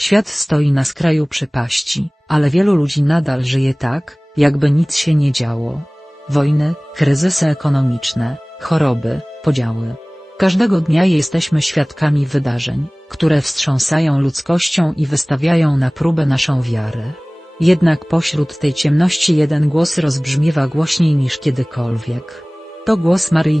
Świat stoi na skraju przepaści, ale wielu ludzi nadal żyje tak, jakby nic się nie działo. Wojny, kryzysy ekonomiczne, choroby, podziały. Każdego dnia jesteśmy świadkami wydarzeń, które wstrząsają ludzkością i wystawiają na próbę naszą wiarę. Jednak pośród tej ciemności jeden głos rozbrzmiewa głośniej niż kiedykolwiek. To głos Maryi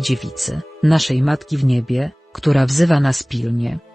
Dziewicy, naszej Matki w niebie, która wzywa nas pilnie.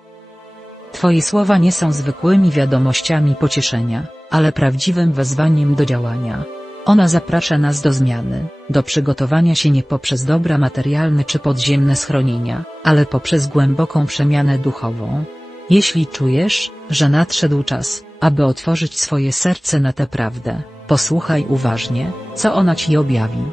Twoje słowa nie są zwykłymi wiadomościami pocieszenia, ale prawdziwym wezwaniem do działania. Ona zaprasza nas do zmiany, do przygotowania się nie poprzez dobra materialne czy podziemne schronienia, ale poprzez głęboką przemianę duchową. Jeśli czujesz, że nadszedł czas, aby otworzyć swoje serce na tę prawdę, posłuchaj uważnie, co ona ci objawi.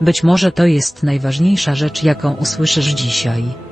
Być może to jest najważniejsza rzecz jaką usłyszysz dzisiaj.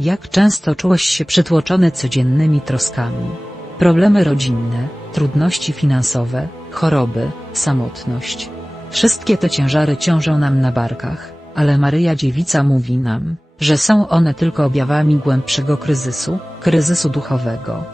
Jak często czułeś się przytłoczony codziennymi troskami? Problemy rodzinne, trudności finansowe, choroby, samotność. Wszystkie te ciężary ciążą nam na barkach, ale Maryja Dziewica mówi nam, że są one tylko objawami głębszego kryzysu, kryzysu duchowego.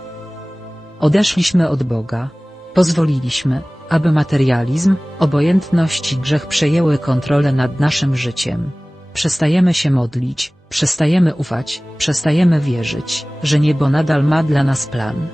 Odeszliśmy od Boga. Pozwoliliśmy, aby materializm, obojętność i grzech przejęły kontrolę nad naszym życiem. Przestajemy się modlić, przestajemy ufać, przestajemy wierzyć, że niebo nadal ma dla nas plan.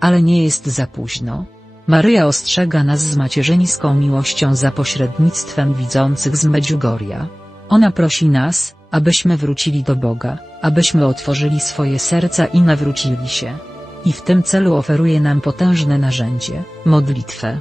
Ale nie jest za późno. Maryja ostrzega nas z macierzyńską miłością za pośrednictwem widzących z Medjugorja. Ona prosi nas, abyśmy wrócili do Boga, abyśmy otworzyli swoje serca i nawrócili się. I w tym celu oferuje nam potężne narzędzie, modlitwę.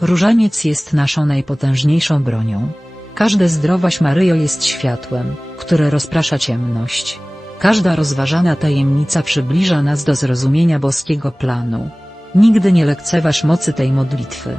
Różaniec jest naszą najpotężniejszą bronią. Każde zdrowaś Maryjo jest światłem, które rozprasza ciemność. Każda rozważana tajemnica przybliża nas do zrozumienia boskiego planu. Nigdy nie lekceważ mocy tej modlitwy.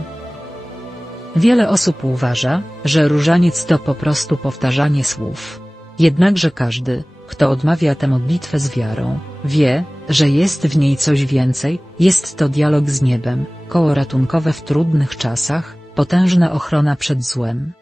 Wiele osób uważa, że różaniec to po prostu powtarzanie słów. Jednakże każdy, kto odmawia tę modlitwę z wiarą, wie, że jest w niej coś więcej, jest to dialog z niebem, koło ratunkowe w trudnych czasach, potężna ochrona przed złem.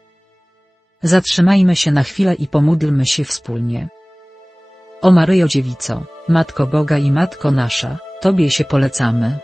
Zatrzymajmy się na chwilę i pomódlmy się wspólnie. O Maryjo Dziewico, Matko Boga i Matko nasza, Tobie się polecamy.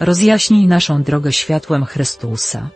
Rozjaśnij naszą drogę światłem Chrystusa.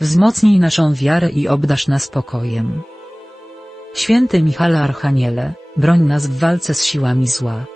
Wzmocnij naszą wiarę i obdasz nas pokojem. Święty Michale Archaniele, broń nas w walce z siłami zła.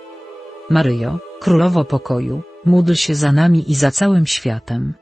Maryjo, Królowo Pokoju, módl się za nami i za całym światem.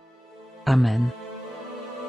Amen.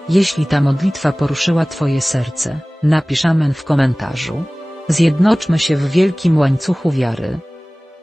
Jeśli ta modlitwa poruszyła Twoje serce, napisz Amen w komentarzu. Zjednoczmy się w wielkim łańcuchu wiary.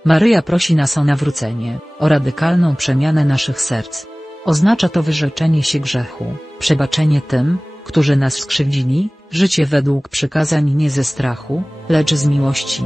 Maryja prosi nas o nawrócenie, o radykalną przemianę naszych serc. Oznacza to wyrzeczenie się grzechu, przebaczenie tym, którzy nas skrzywdzili, życie według przykazań nie ze strachu, lecz z miłości.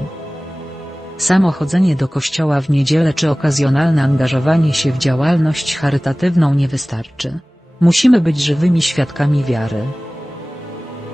Samo chodzenie do kościoła w niedzielę czy okazjonalne angażowanie się w działalność charytatywną nie wystarczy. Musimy być żywymi świadkami wiary.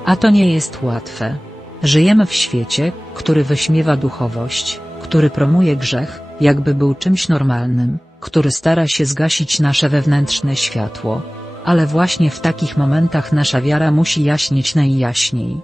A to nie jest łatwe. Żyjemy w świecie, który wyśmiewa duchowość, który promuje grzech, jakby był czymś normalnym, który stara się zgasić nasze wewnętrzne światło. Ale właśnie w takich momentach nasza wiara musi jaśnieć najjaśniej.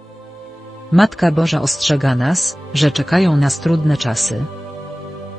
Matka Boża ostrzega nas, że czekają nas trudne czasy.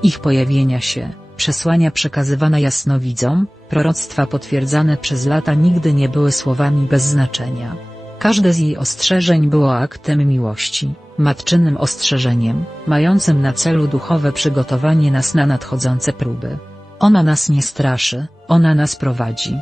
Ich pojawienia się, przesłania przekazywane jasnowidzom, proroctwa potwierdzane przez lata nigdy nie były słowami bez znaczenia. Każde z jej ostrzeżeń było aktem miłości, matczynym ostrzeżeniem, mającym na celu duchowe przygotowanie nas na nadchodzące próby. Ona nas nie straszy, ona nas prowadzi.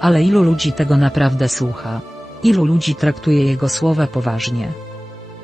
Ale ilu ludzi tego naprawdę słucha? Ilu ludzi traktuje jego słowa poważnie?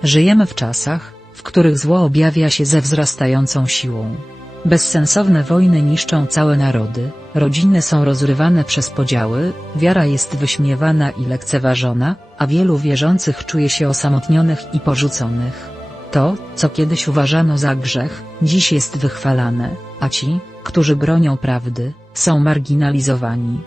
Żyjemy w czasach, w których zło objawia się ze wzrastającą siłą. Bezsensowne wojny niszczą całe narody, rodziny są rozrywane przez podziały, wiara jest wyśmiewana i lekceważona, a wielu wierzących czuje się osamotnionych i porzuconych. To, co kiedyś uważano za grzech, dziś jest wychwalane, a ci, którzy bronią prawdy, są marginalizowani.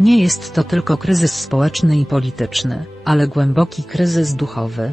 Nie jest to tylko kryzys społeczny i polityczny, ale głęboki kryzys duchowy.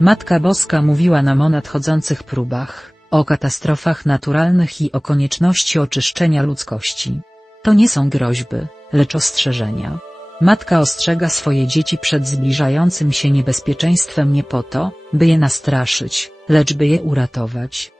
Matka Boska mówiła nam o nadchodzących próbach, o katastrofach naturalnych i o konieczności oczyszczenia ludzkości. To nie są groźby, lecz ostrzeżenia. Matka ostrzega swoje dzieci przed zbliżającym się niebezpieczeństwem nie po to, by je nastraszyć, lecz by je uratować.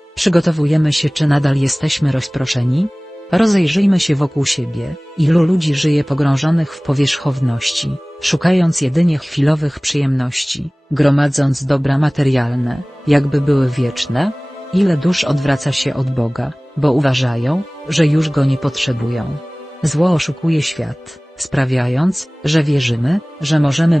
Przygotowujemy się czy nadal jesteśmy rozproszeni? Rozejrzyjmy się wokół siebie, ilu ludzi żyje pogrążonych w powierzchowności, szukając jedynie chwilowych przyjemności, gromadząc dobra materialne, jakby były wieczne? Ile dusz odwraca się od Boga, bo uważają, że już Go nie potrzebują. Zło oszukuje świat, sprawiając, że wierzymy, że możemy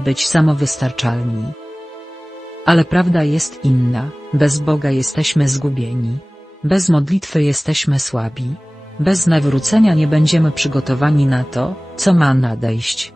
być samowystarczalni. Ale prawda jest inna, bez Boga jesteśmy zgubieni. Bez modlitwy jesteśmy słabi. Bez nawrócenia nie będziemy przygotowani na to, co ma nadejść.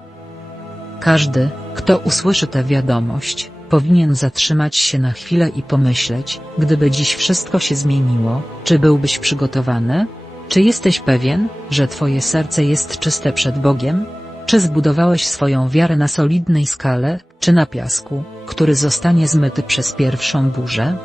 Każdy, kto usłyszy tę wiadomość, powinien zatrzymać się na chwilę i pomyśleć, gdyby dziś wszystko się zmieniło, czy byłbyś przygotowany? Czy jesteś pewien, że twoje serce jest czyste przed Bogiem? Czy zbudowałeś swoją wiarę na solidnej skale, czy na piasku, który zostanie zmyty przez pierwszą burzę?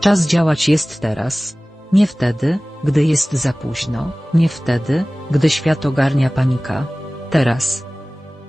Czas działać jest teraz. Nie wtedy, gdy jest za późno, nie wtedy, gdy świat ogarnia panika. Teraz.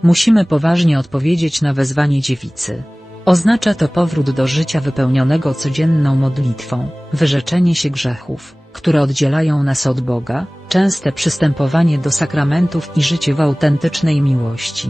Musimy poważnie odpowiedzieć na wezwanie dziewicy. Oznacza to powrót do życia wypełnionego codzienną modlitwą, wyrzeczenie się grzechów, które oddzielają nas od Boga, częste przystępowanie do sakramentów i życie w autentycznej miłości.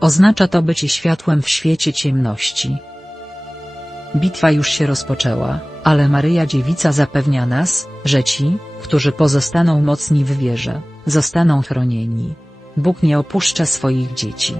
Oznacza to bycie światłem w świecie ciemności. Bitwa już się rozpoczęła, ale Maryja Dziewica zapewnia nas, że ci, którzy pozostaną mocni w wierze, zostaną chronieni. Bóg nie opuszcza swoich dzieci.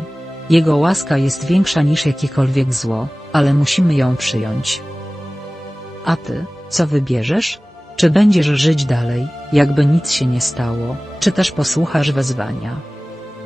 Jego łaska jest większa niż jakiekolwiek zło, ale musimy ją przyjąć. A ty, co wybierzesz? Czy będziesz żyć dalej, jakby nic się nie stało, czy też posłuchasz wezwania?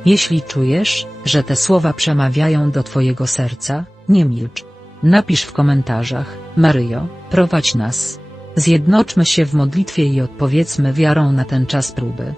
Jeśli czujesz, że te słowa przemawiają do twojego serca, nie milcz. Napisz w komentarzach, Maryjo, prowadź nas. Zjednoczmy się w modlitwie i odpowiedzmy wiarą na ten czas próby.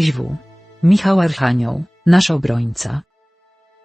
SW. Michał Archanioł, nasz obrońca.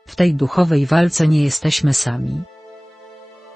W tej duchowej walce nie jesteśmy sami.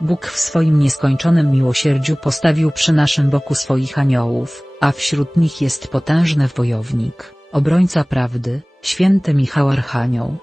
Bóg w swoim nieskończonym miłosierdziu postawił przy naszym boku swoich aniołów, a wśród nich jest potężny wojownik, obrońca prawdy, święty Michał Archanioł.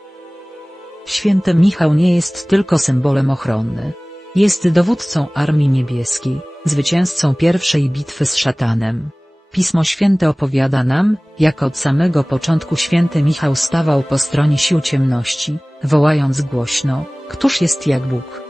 Święty Michał nie jest tylko symbolem ochrony. Jest dowódcą Armii Niebieskiej, zwycięzcą pierwszej bitwy z szatanem. Pismo Święte opowiada nam, jak od samego początku święty Michał stawał po stronie sił ciemności, wołając głośno, Któż jest jak Bóg?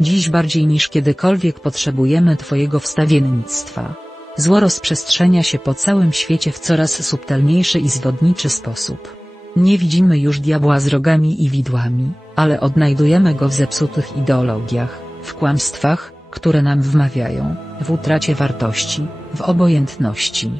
Dziś bardziej niż kiedykolwiek potrzebujemy Twojego wstawiennictwa. Zło rozprzestrzenia się po całym świecie w coraz subtelniejszy i zwodniczy sposób. Nie widzimy już diabła z rogami i widłami, ale odnajdujemy go w zepsutych ideologiach, w kłamstwach, które nam wmawiają, w utracie wartości, w obojętności.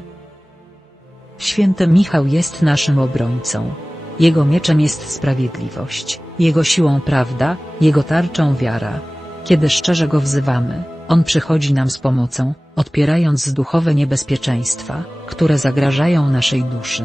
Święty Michał jest naszym obrońcą. Jego mieczem jest sprawiedliwość, jego siłą prawda, jego tarczą wiara. Kiedy szczerze go wzywamy, on przychodzi nam z pomocą, odpierając duchowe niebezpieczeństwa, które zagrażają naszej duszy.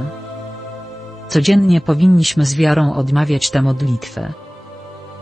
Codziennie powinniśmy z wiarą odmawiać tę modlitwę.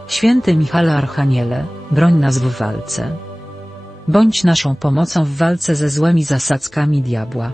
Święty Michale Archaniele, broń nas w walce. Bądź naszą pomocą w walce ze złymi zasadzkami diabła.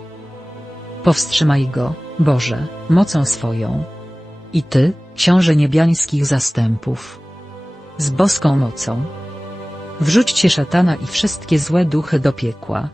Powstrzymaj go, Boże, mocą swoją. I Ty, Książę Niebiańskich Zastępów. Z boską mocą. Wrzućcie szatana i wszystkie złe duchy do piekła.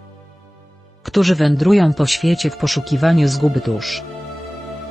Którzy wędrują po świecie w poszukiwaniu zguby dusz.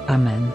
Amen.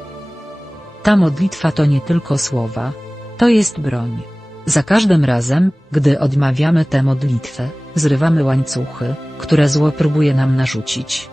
Ta modlitwa to nie tylko słowa. To jest broń. Za każdym razem, gdy odmawiamy tę modlitwę, zrywamy łańcuchy, które zło próbuje nam narzucić.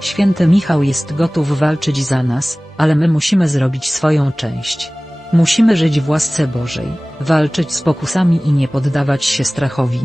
Święty Michał jest gotów walczyć za nas, ale my musimy zrobić swoją część. Musimy żyć w łasce Bożej, walczyć z pokusami i nie poddawać się strachowi.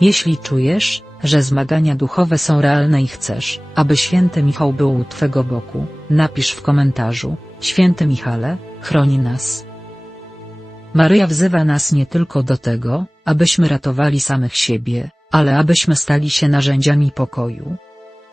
Jeśli czujesz, że zmagania duchowe są realne i chcesz, aby święty Michał był u Twego boku, napisz w komentarzu, Święty Michale, chroni nas. Maryja wzywa nas nie tylko do tego, abyśmy ratowali samych siebie, ale abyśmy stali się narzędziami pokoju.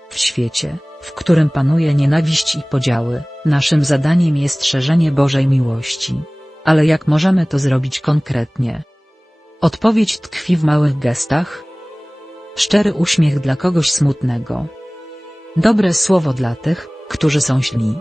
W świecie, w którym panuje nienawiść i podziały, naszym zadaniem jest szerzenie Bożej miłości. Ale jak możemy to zrobić konkretnie? Odpowiedź tkwi w małych gestach. Szczery uśmiech dla kogoś smutnego. Dobre słowo dla tych, którzy są źli.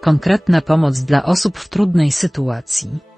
Konkretna pomoc dla osób w trudnej sytuacji.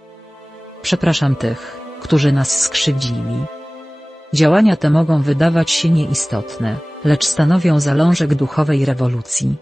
Przepraszam tych, którzy nas skrzywdzili. Działania te mogą wydawać się nieistotne, lecz stanowią zalążek duchowej rewolucji.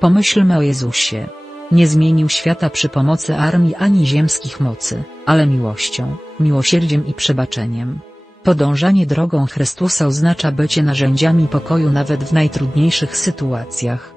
Pomyślmy o Jezusie. Nie zmienił świata przy pomocy armii ani ziemskich mocy, ale miłością, miłosierdziem i przebaczeniem. Podążanie drogą Chrystusa oznacza bycie narzędziami pokoju nawet w najtrudniejszych sytuacjach.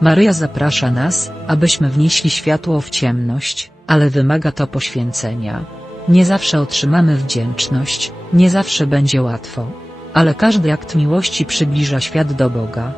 Maryja zaprasza nas, abyśmy wnieśli światło w ciemność, ale wymaga to poświęcenia. Nie zawsze otrzymamy wdzięczność, nie zawsze będzie łatwo. Ale każdy akt miłości przybliża świat do Boga.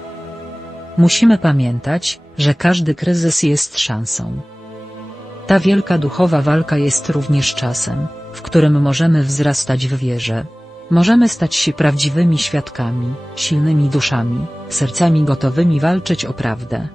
Musimy pamiętać, że każdy kryzys jest szansą. Ta wielka duchowa walka jest również czasem, w którym możemy wzrastać w wierze. Możemy stać się prawdziwymi świadkami, silnymi duszami, sercami gotowymi walczyć o prawdę.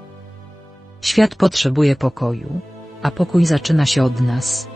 Świat potrzebuje pokoju. A pokój zaczyna się od nas.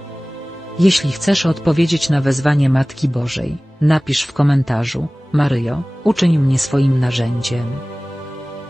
Jeśli chcesz odpowiedzieć na wezwanie Matki Bożej, napisz w komentarzu, Maryjo, uczyń mnie swoim narzędziem.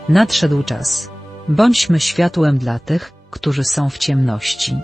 Nadszedł czas. Bądźmy światłem dla tych, którzy są w ciemności.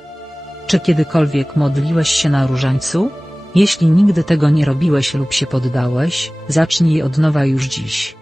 Czy kiedykolwiek modliłeś się na różańcu? Jeśli nigdy tego nie robiłeś lub się poddałeś, zacznij od nowa już dziś.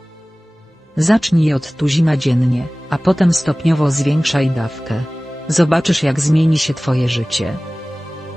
Zacznij od tuzina dziennie, a potem stopniowo zwiększaj dawkę. Zobaczysz jak zmieni się twoje życie.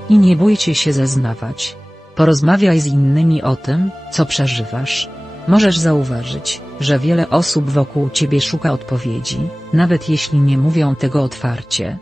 I nie bójcie się zeznawać. Porozmawiaj z innymi o tym, co przeżywasz. Możesz zauważyć, że wiele osób wokół ciebie szuka odpowiedzi, nawet jeśli nie mówią tego otwarcie.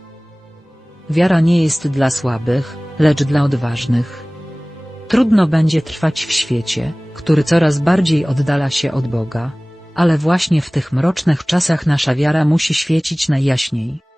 Wiara nie jest dla słabych, lecz dla odważnych. Trudno będzie trwać w świecie, który coraz bardziej oddala się od Boga. Ale właśnie w tych mrocznych czasach nasza wiara musi świecić najjaśniej.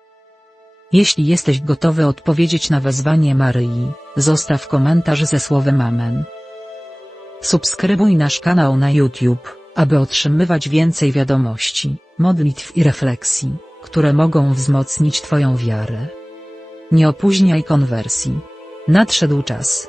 Jeśli jesteś gotowy odpowiedzieć na wezwanie Maryi, zostaw komentarz ze słowem Amen. Subskrybuj nasz kanał na YouTube, aby otrzymywać więcej wiadomości, modlitw i refleksji, które mogą wzmocnić Twoją wiarę. Nie opóźniaj konwersji. Nadszedł czas.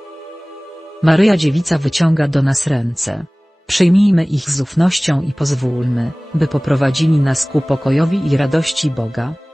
Maryja Dziewica wyciąga do nas ręce. Przyjmijmy ich z ufnością i pozwólmy, by poprowadzili nas ku pokojowi i radości Boga.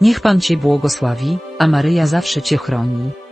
Niech Pan Cię błogosławi, a Maryja zawsze Cię chroni.